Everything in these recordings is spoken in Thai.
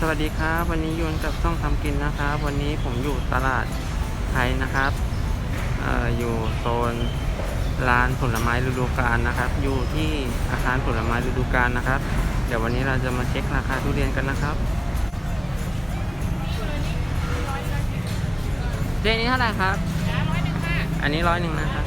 สวัสดีครับ วันนี้ยวนกับช่องทำกินนะครับ วันนี้ผมอยู่ตลาดไทยนะครับเอออยู่โซนร้านผลไม้ฤดูกาลนะครับ อยู่ที่อาคารผลไม้ฤดูกาลนะครับ เดี๋ยววันนี้เราจะมาเช็คราคาทุเรียนกันนะครับเจนี้เท่าไหร่ครับ อันนี้ร้อยหนึ่งนะครับ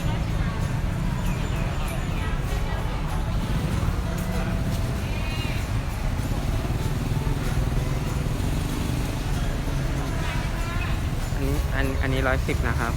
นี้อันอันนี้ร้อยสิบนะครับ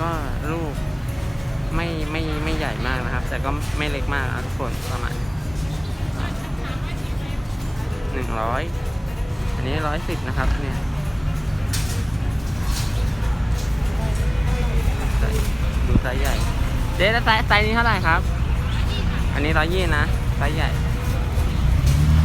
ก็ลูกไม่ไม่ไม่ใหญ่มากนะครับ แต่ก็ไม่เล็กมากนะทุกคนประมาณหนึ่งร้อยอันนี้ร้อยสิบนะครับเนี่ยดูไซส์ใหญ่ เจ๊แล้วไซส์ไซส์นี้เท่าไหร่ครับ อันนี้ร้อยยี่นะไซส์ใหญ่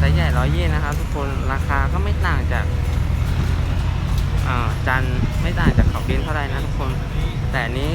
ซส์ใหญ่ร้อยยี่นะครับทุกคนราคาก็ไม่ต่างจากจันไม่ต่างจากเขาดินเท่าไหร่นะทุกคน แต่อันนี้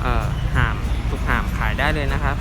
เอ่อหามถูกหามขายได้เลยนะครับ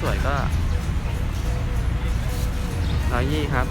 สวยๆก็ร้อยยี่ครับ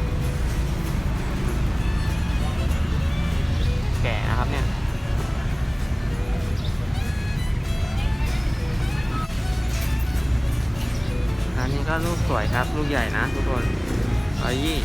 ก็ลูกสวยครับ ลูกใหญ่นะทุกคนร้อยยี่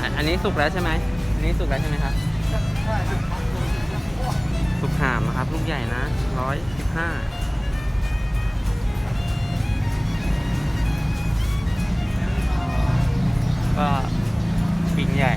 อันอันนี้สุกแล้วใช่ไหมอันนี้สุกแล้วใช่ไหมครับสุกหามนะครับ ลูกใหญ่นะร้อยสิบห้าก็ปิงใหญ่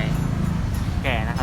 แก่นะ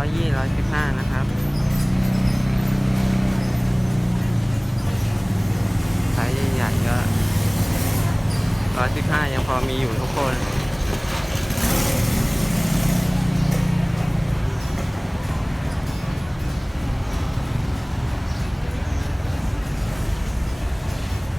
ร้อยยี่ร้อยสิบห้านะครับ ไซส์ใหญ่ๆก็ร้อยสิบห้ายังพอมีอยู่ทุกคน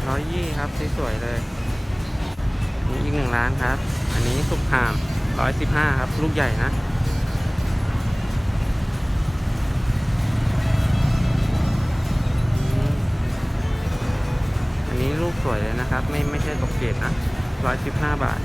ร้อยยี่ครับสวยๆเลยนี่อีกหนึ่งร้านครับ อันนี้สุกหามร้อยสิบห้าครับ ลูกใหญ่นะ สวยเลยนะครับ ไม่ไม่ใช่ตกเกรดนะร้อยสิบห้าบาท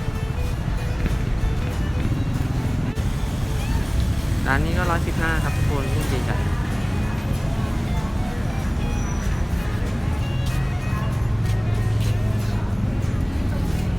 ร้านนี้ก็ร้อยสิบห้าครับทุกคนลูกใหญ่ๆ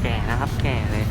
แก่นะครับแก่เลย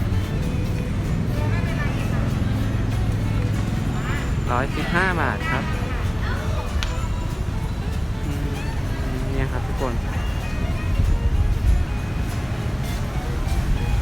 ร้อยสิบห้าบาทครับเนี่ยครับทุกคน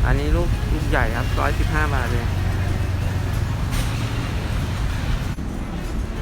อันนี้ลูกลูกใหญ่ครับร้อยสิบห้าบาทเลย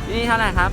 นี่เท่าไหร่ครับ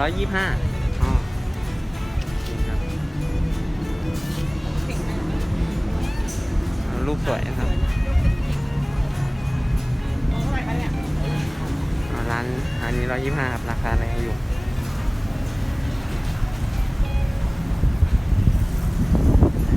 ร้อยยี่ห้าอ๋อนี่ครับลูกสวยครับร้านอันนี้ร้อยยี่ห้าครับ ราคาแรงอยู่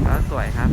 ก็สวยครับ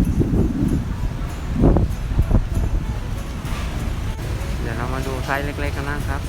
เดี๋ยวเรามาดูไซส์เล็กๆกันนะครับ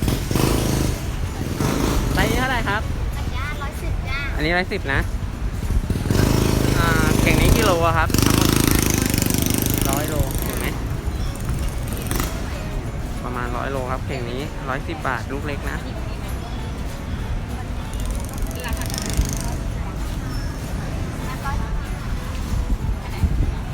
ไซส์นี้เท่าไหร่ครับจ้าร้อยสิบจ้าอันนี้ร้อยสิบนะอ่าเก่งนี้กิโลอะครับทั้งหมดร้อยโลเห็นไหมประมาณร้อยโลครับเก่งนี้ร้อยสิบบาทลูกเล็กนะ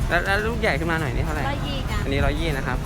แล้วแล้วลูกใหญ่ขึ้นมาหน่อยนี่เท่าไหร่ร้อยยี่จ้าอันนี้ร้อยยี่นะครับ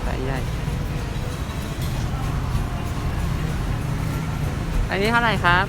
มีไซส์ใหญ่ อันนี้เท่าไหร่ครับ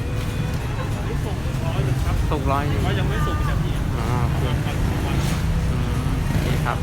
นี่ส่งร้อยหนึ่งครับสุกร้อยหนึ่งเพราะยังไม่สุกจากที่อ๋อโอเควันวันอืมนี่ครับ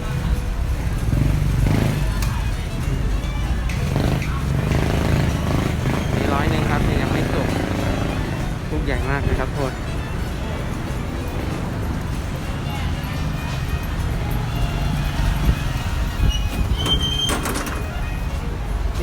มีร้อยหนึ่งครับนี่ยังไม่สุกลูกใหญ่มากเลยครับโทษ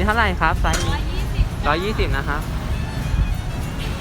เท่าไหร่ครับไซส์นี้ร้อยยี่สิบนะครับ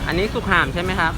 อันนี้สุกหามใช่ไหมครับ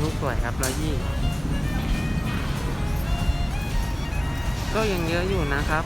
ลูกสวยครับร้อยยี่ก็ยังเยอะอยู่นะครับ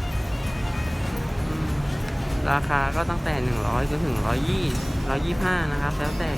ราคาก็ตั้งแต่หนึ่งร้อยจนถึงร้อยยี่ร้อยยี่ห้านะครับ แล้วแต่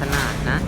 ขนาดนะ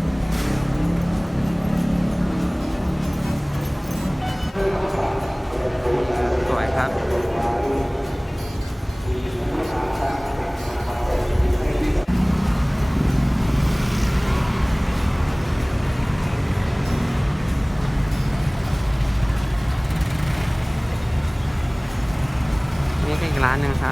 สวยครับ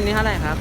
นนี้เท่าไหร่ครับ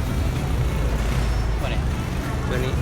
วันไหนตัวนี้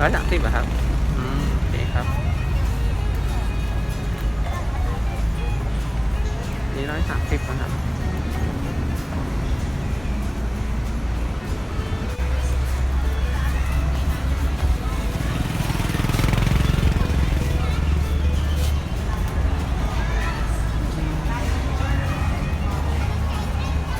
ร้อยสามสิบอะครับอืมโอเคครับนี่ร้อยสามสิบนะครับ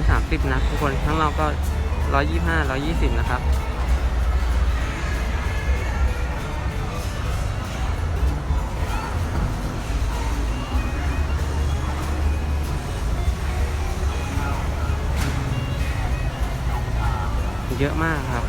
130 นะทุกคนทั้างนอกก็ 125 120 นะครับเยอะมากครับ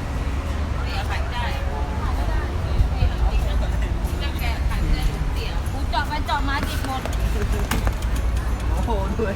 จอบมาจอบมาจิดหมด โอ้โหด้วย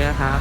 เยอะครับ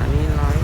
อันนี้ร้อย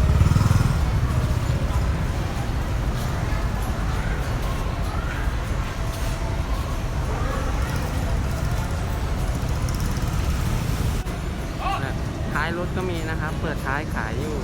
ท้ายรถก็มีนะครับ เปิดท้ายขายอยู่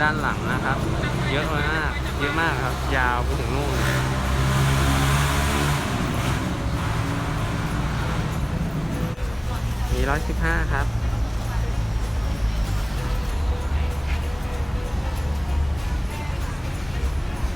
ด้านหลังนะครับ เยอะมาก เยอะมากครับ ยาวไปถึงนู่น มีร้อยสิบห้าครับ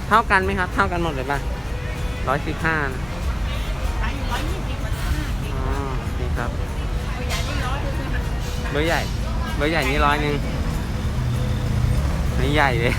เท่ากันไหมครับ เท่ากันหมดเลยป่ะร้อยสิบห้านะอ๋อนี่ครับเบอร์ใหญ่เบอร์ใหญ่นี่ร้อยหนึ่งนี่ใหญ่เลย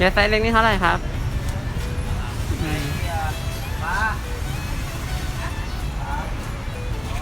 เจไซส์เล็กนี่เท่าไหร่ครับ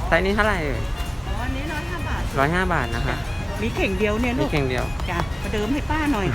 ไซส์นี้เท่าไหร่เอ่ยอ๋ออันนี้ร้อยห้าบาท ร้อยห้าบาทนะคะมีเข่งเดียวเนี่ยมีลูกเข่งเดียว จ้ะประเดิมให้ป้าหน่อย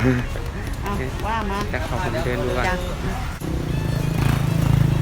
เอาโอเค ว่ามาแต่ขอผมเดินดูก่อน จ้ะ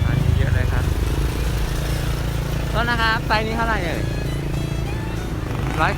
อันนี้เยอะเลยครับต้นนะครับไซส์นี้เท่าไหร่เอ่ยร้อย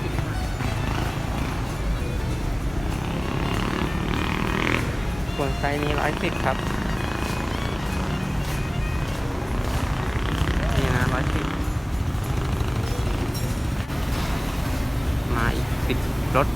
ส่วนไซนี้ร้อยสิบครับ นี่นะร้อยสิบมาอีกสิบรถ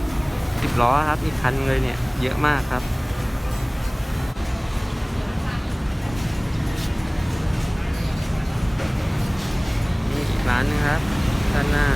สิบล้อครับอีกคันเลยเนี่ย เยอะมากครับนี่อีกร้านหนึงครับ ด้านหน้า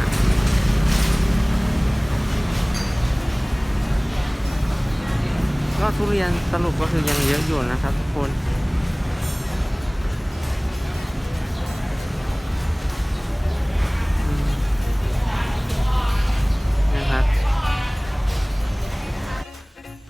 ทุเรียนสรุปก็คือยังเยอะอยู่นะครับทุกคนนะครับ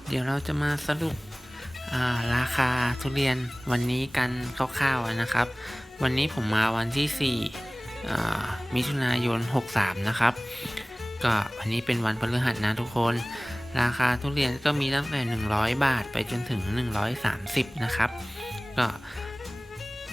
เดี๋ยวเราจะมาสรุปราคาทุเรียนวันนี้กันคร่าวๆนะครับ วันนี้ผมมาวันที่ 4 มิถุนายน 63 นะครับ ก็วันนี้เป็นวันพฤหัสนะทุกคน ราคาทุเรียนก็มีตั้งแต่ 100 บาทไปจนถึง 130 นะครับ ก็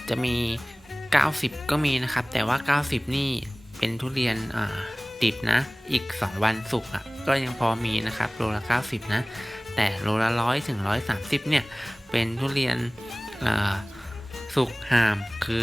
จะมี 90 ก็มีนะครับ แต่ว่า 90 นี่เป็นทุเรียนดิบนะ อีก 2 วันสุกอะ ก็ยังพอมีนะครับโลละ 90 นะ แต่โลละร้อยถึงร้อยสามสิบเนี่ย เป็นทุเรียนสุกหาม คือ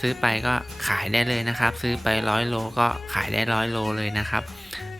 ซื้อไปก็ขายได้เลยนะครับ ซื้อไปร้อยโลก็ขายได้ร้อยโลเลยนะครับ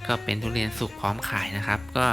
ก็เป็นทุเรียนสุกพร้อมขายนะครับ ก็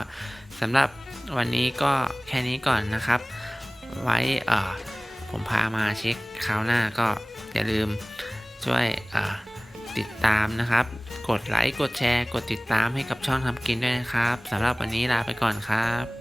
สำหรับวันนี้ก็แค่นี้ก่อนนะครับ ไว้ผมพามาเช็คคราวหน้าก็อย่าลืมช่วยติดตามนะครับ กดไลค์ กดแชร์ กดติดตามให้กับช่องทำกินด้วยนะครับสำหรับวันนี้ลาไปก่อนครับ